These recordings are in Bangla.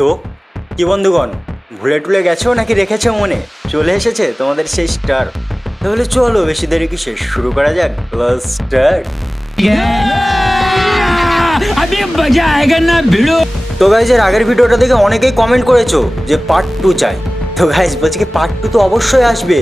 তো কি বন্ধুগণ ভুলে টুলে গেছো নাকি রেখেছো মনে? চলে এসেছে তোমাদের সেই স্টার। তাহলে চলো বেশি দেরি কি শেষ শুরু করা যাক স্টার। তো গাইজ এর আগের ভিডিওটা দেখে অনেকেই কমেন্ট করেছ যে পার্ট টু চাই। তো গাইজ বলছি কি পার্ট টু তো অবশ্যই আসবে।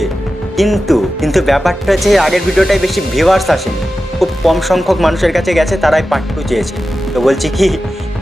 কিন্তু কিন্তু ব্যাপারটা হচ্ছে আগের ভিডিওটাই বেশি ভিউয়ার্স আসেনি। খুব কম সংখ্যক মানুষের কাছে গেছে তারাই পার্ট টু চেয়েছে। তো বলছি কি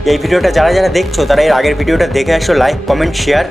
এই ভিডিওটা যারা যারা দেখছ, তারা এর আগের ভিডিওটা দেখে আসো লাইক কমেন্ট শেয়ার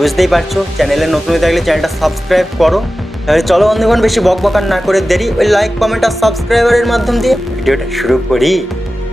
বুঝতেই পারছ, চ্যানেলে নতুন হয়ে থাকলে চ্যানেলটা সাবস্ক্রাইব করো। তাহলে চলো বন্ধুগণ, বেশি বক বকার না করে দেরি ওই লাইক কমেন্ট আর সাবস্ক্রাইবারের মাধ্যম দিয়ে ভিডিওটা শুরু করি।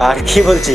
আর কি বলছি,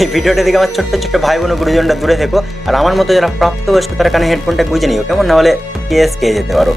এই ভিডিওটা দেখে আমার ছোট্ট ছোট্ট ভাই বোন গুরুজনটা দূরে থেকো। আর আমার মতো যারা প্রাপ্তবয়স্ক, তারা কানে হেডফোনটা গুঁজে নিও, কেমন? না হলে কেস খেয়ে যেতে পারো।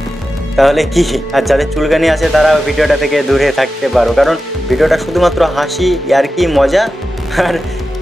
তাহলে কি? আর যাদের চুলকানি আছে, তারা ভিডিওটা থেকে দূরে থাকতে পারো। কারণ ভিডিওটা শুধুমাত্র হাসি আর কি মজা আর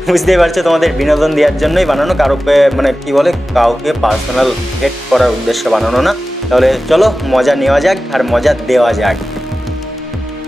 বুঝতেই পারছ তোমাদের বিনোদন দেওয়ার জন্যই বানানো কারোকে মানে কি বলে কাউকে পার্সোনাল হেট করার উদ্দেশ্য বানানো না। তাহলে চলো মজা নেওয়া যাক আর মজা দেওয়া যাক।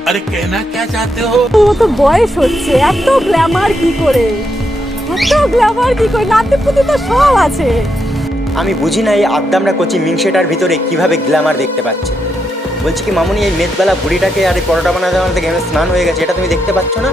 আরে কেনা কে চাতে হো? ও তো বয়স হচ্ছে এত গ্ল্যামার কি করে? এত গ্ল্যামার কি করে? নাতি পুতি তো সব আছে। আমি বুঝি না এই আদ্দামরা কচি মিংসেটার ভিতরে কীভাবে গ্ল্যামার দেখতে পাচ্ছে। বলছি কি মামুনি এই মেদবেলা বুড়িটাকে আর এই পরোটা বানাতে দেওয়ার থেকে স্নান হয়ে গেছে এটা তুমি দেখতে পাচ্ছ না?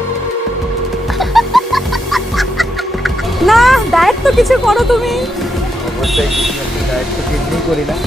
না ডায়েট তো কিছু করো তুমি।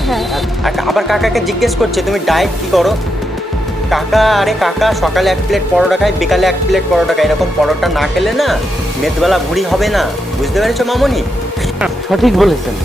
হ্যাঁ। আর আবার কাকাকে জিজ্ঞেস করছে তুমি ডায়েট কি করো? কাকা আরে কাকা সকালে এক প্লেট পরোটা খাই বিকালে এক প্লেট পরোটা খাই। এরকম পরোটা না খেলে না মেদবেলা বুড়ি হবে না। বুঝতে পেরেছ মামুনি? সঠিক বলেছেন।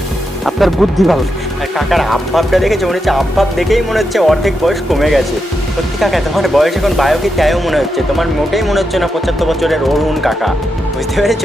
আপনার বুদ্ধি ভালো। আর কাকার আবভাবটা দেখেছে? মনে হচ্ছে আবভাব দেখেই মনে হচ্ছে অর্ধেক বয়স কমে গেছে। সত্যি কাকা তোমার বয়স এখন বায়োকে তাইও মনে হচ্ছে। তোমার মোটেই মনে হচ্ছে না পঁচাত্তর বছরের অরুণ কাকা। বুঝতে পেরেছ?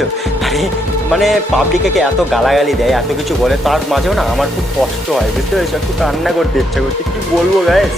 আরে মানে পাবলিকে এত গালাগালি দেয় এত কিছু বলে তার মাঝেও না আমার খুব কষ্ট হয় বুঝতে পেরেছ? একটু কান্না করতে ইচ্ছা করছে কি বলব গাইস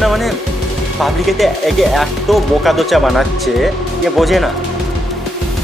না মানে পাবলিকেতে একে এত বোকা দোচা বানাচ্ছে যে বোঝে না।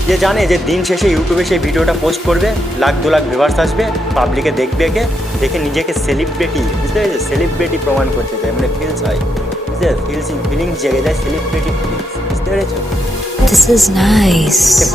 যে জানে যে দিন শেষে ইউটিউবে সেই ভিডিওটা পোস্ট করবে লাখ দু লাখ ভিউয়ার্স আসবে পাবলিকে দেখবে একে দেখে নিজেকে সেলিব্রিটি বুঝতে পেরেছ? সেলিব্রিটি প্রমাণ করতে চায় মানে ফিলস হয়। বুঝতে ফিলস ইন ফিলিংস জেগে যায় সেলিব্রিটি ফিলিংস বুঝতে পেরেছ?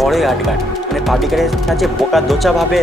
বড়ই আটগাট মানে পাবলিকের কাছে বোকা দোচাভাবে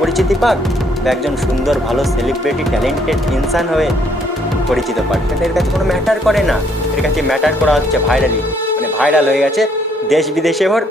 পরিচিতি পাক বা একজন সুন্দর, ভালো সেলিব্রিটি ট্যালেন্টেড ইনসান হয়ে পরিচিত পাক। সেটা এর কাছে কোনো ম্যাটার করে না। এর কাছে ম্যাটার করা হচ্ছে ভাইরালি মানে ভাইরাল হয়ে গেছে দেশ বিদেশে ওর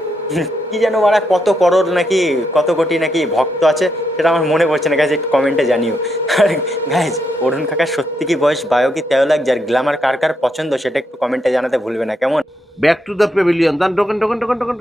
কি যেন ওরা কত করোড় নাকি, কত কোটি নাকি ভক্ত আছে, সেটা আমার মনে পড়ছে না। গাইজ একটু কমেন্টে জানিও। আর গাইজ অরুণ কাকার সত্যি কি বয়স? বায়ো কি তেরো লাখ? যার গ্ল্যামার কার কার পছন্দ? সেটা একটু কমেন্টে জানাতে ভুলবে না। কেমন? ব্যাক টু দ্য পেভিলিয়ন দান টোকেন টোকেন টোকেন টোকেন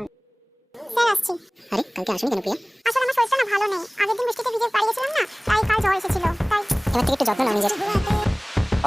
আসছি। আরে কালকে আসুন কেন প্রিয়া? আসলে আমার শরীরটা না ভালো নেই। আগের দিন বৃষ্টিতে ভিজে পালিয়েছিলাম না তাই কাল জ্বর এসেছিল তাই। এবার থেকে একটু যত্ন নাও নিজের।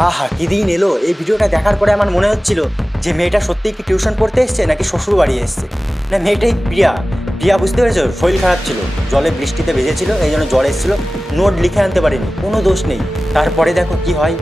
আহা কি দিন এলো। এই ভিডিওটা দেখার পরে আমার মনে হচ্ছিল যে মেয়েটা সত্যিই কি টিউশন পড়তে এসছে নাকি শ্বশুর বাড়ি এসছে। না মেয়েটাই প্রিয়া। প্রিয়া বুঝতে পেরেছ? শরীর খারাপ ছিল। জলে বৃষ্টিতে ভেজেছিল এই জন্য জ্বর এসেছিল। নোট লিখে আনতে পারিনি কোনো দোষ নেই। তারপরে দেখো কি হয়।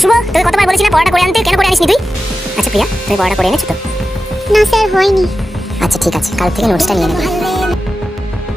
শুভ তোকে কতবার বলেছি না পড়াটা করে আনতে? কেন করে আনিসনি তুই? আচ্ছা প্রিয়া তুমি পড়াটা করে এনেছো তো? না স্যার হয়নি। আচ্ছা ঠিক আছে, কাল থেকে নোটসটা নিয়ে নেবে।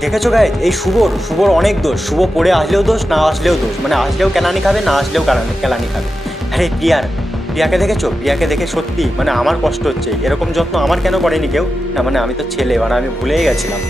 দেখেছ গাই এই শুভর শুভর অনেক দোষ। শুভ পড়ে আসলেও দোষ, না আসলেও দোষ। মানে আসলেও কেলানি খাবে, না আসলেও কেলানি কেলানি খাবে। আরে প্রিয়ার, প্রিয়াকে দেখেছ? প্রিয়াকে দেখে সত্যি মানে আমার কষ্ট হচ্ছে। এরকম যত্ন আমার কেন করেনি কেউ? না মানে আমি তো ছেলে মানে আমি ভুলেই গেছিলাম।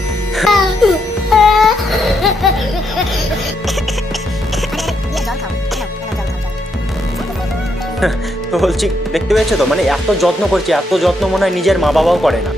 তো বলছি, দেখতে পেয়েছ তো? মানে এত যত্ন করছে, এত যত্ন মনে হয় নিজের মা বাবাও করে না।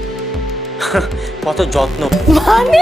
কত যত্ন। মানে?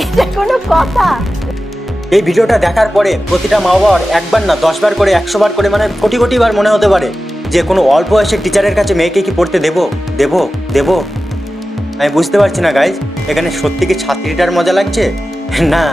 এটা কোনো কথা? এই ভিডিওটা দেখার পরে প্রতিটা মা বাবার একবার না দশবার করে একশো বার করে মানে কোটি কোটি বার মনে হতে পারে যে কোনো অল্প বয়সের টিচারের কাছে মেয়েকে কি পড়তে দেবো? দেবো? দেবো? আমি বুঝতে পারছি না গাইজ এখানে সত্যি কি ছাত্রীটার মজা লাগছে? না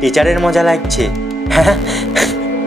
টিচারের মজা লাগছে। হ্যাঁ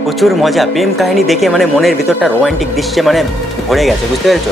প্রচুর মজা প্রেম কাহিনী দেখে মানে মনের ভিতরটা রোমান্টিক দৃশ্যে মানে ভরে গেছে বুঝতে পেরেছ?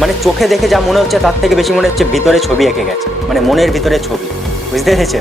মানে চোখে দেখে যা মনে হচ্ছে তার থেকে বেশি মনে হচ্ছে ভিতরে ছবি এঁকে গেছে। মানে মনের ভিতরে ছবি। বুঝতে পেরেছ?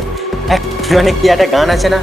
এক মানে কি একটা গান আছে না?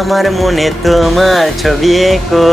আমার মনে তোমার ছবি এঁকো।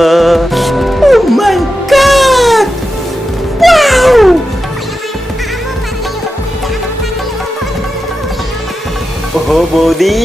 ওহো বৌদি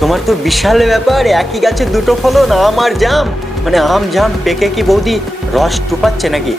তোমার তো বিশাল ব্যাপার। একই গাছে দুটো ফলন আম আর জাম। মানে আম জাম পেকে কি বৌদি রস টুপাচ্ছে নাকি?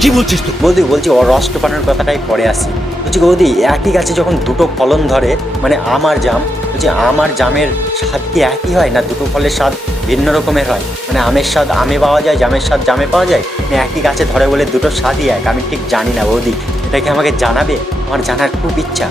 কি বলছিস তুই? বৌদি বলছি ও রস টুপানোর কথাটাই পরে আসি। বলছি বৌদি একই গাছে যখন দুটো ফলন ধরে মানে আমার জাম বলছি আমার জামের স্বাদ কি একই হয় না দুটো ফলের স্বাদ ভিন্ন রকমের হয়? মানে আমের স্বাদ আমে পাওয়া যায় জামের স্বাদ জামে পাওয়া যায়? না একই গাছে ধরে বলে দুটো স্বাদই এক? আমি ঠিক জানি না বৌদি। এটা কি আমাকে জানাবে? আমার জানার খুব ইচ্ছা।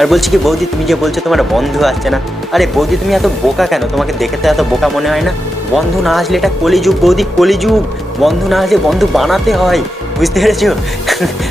আর বলছি কি বৌদি তুমি যে বলছো তোমার বন্ধু আসছে না। আরে বৌদি তুমি এত বোকা কেন? তোমাকে দেখে তো এত বোকা মনে হয় না? বন্ধু না আসলে এটা কলিযুগ, বৌদি কলিযুগ। বন্ধু না আসলে বন্ধু বানাতে হয়, বুঝতে পেরেছ?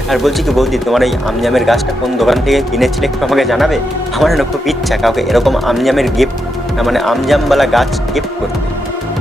আর বলছি কি বৌদি, তোমার এই আমজামের গাছটা কোন দোকান থেকে কিনেছিলে একটু আমাকে জানাবে? আমার না খুব ইচ্ছা, কাউকে এরকম আমজামের গিফট না মানে আমজামওয়ালা গাছ গিফট করতে।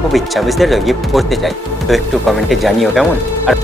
খুব ইচ্ছা, বুঝতে পেরেছ? গিফট করতে চাই। তো একটু কমেন্টে জানিও কেমন? আর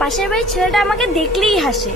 পাশের বাড়ির ছেলেটা আমাকে দেখলেই হাসে।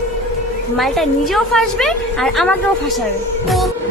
মালটা নিজেও ফাঁসবে আর আমাকেও ফাঁসাবে।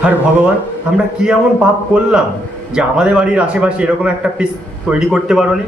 আর ভগবান, আমরা কি এমন পাপ করলাম যে আমাদের বাড়ির আশেপাশে এরকম একটা পিস তৈরি করতে পারো নি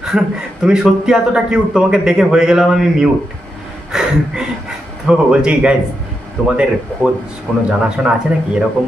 তুমি সত্যি এতটা কিউট তোমাকে দেখে হয়ে গেলাম আমি মিউট তো বলছি গাইজ তোমাদের খোঁজ, কোনো জানাশোনা আছে নাকি? এরকম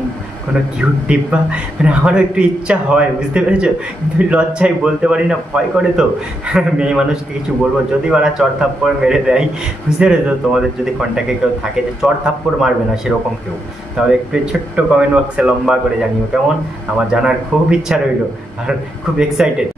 কোনো কিউট ডিব্বা মানে আমারও একটু ইচ্ছা হয়, বুঝতে পেরেছ? কিন্তু লজ্জায় বলতে পারি না, ভয় করে তো। মেয়ে মানুষকে কিছু বলব, যদি ওরা চর থাপ্পড় মেরে দেয়, বুঝতে পেরেছ? তোমাদের যদি কন্ট্যাক্টে কেউ থাকে যে চর থাপ্পড় মারবে না সেরকম কেউ, তাহলে একটু ছোট্ট কমেন্ট বক্সে লম্বা করে জানিও, কেমন? আমার জানার খুব ইচ্ছা রইল, আর খুব এক্সাইটেড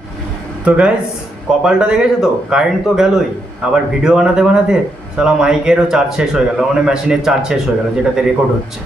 তো গাইজ কপালটা দেখেছ তো? কারেন্ট তো গেলই, আবার ভিডিও বানাতে বানাতে, সালা মাইকেরও চার্জ শেষ হয়ে গেল মানে মেশিনের চার্জ শেষ হয়ে গেল, যেটাতে রেকর্ড হচ্ছে।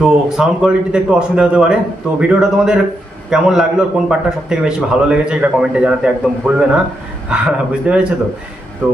তো সাউন্ড কোয়ালিটিতে একটু অসুবিধা হতে পারে। তো ভিডিওটা তোমাদের কেমন লাগল, কোন পার্টটা সব থেকে বেশি ভালো লেগেছে এটা কমেন্টে জানাতে একদম ভুলবে না। বুঝতে পেরেছ তো? তো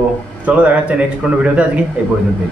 চলো দেখা যাচ্ছে নেক্সট কোনো ভিডিওতে আজকে এই পর্যন্তই।